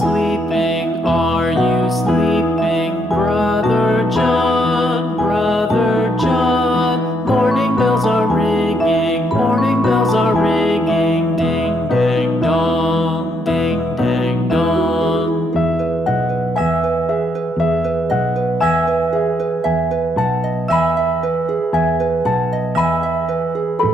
sleep.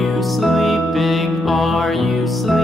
you sleeping? Are you sleeping?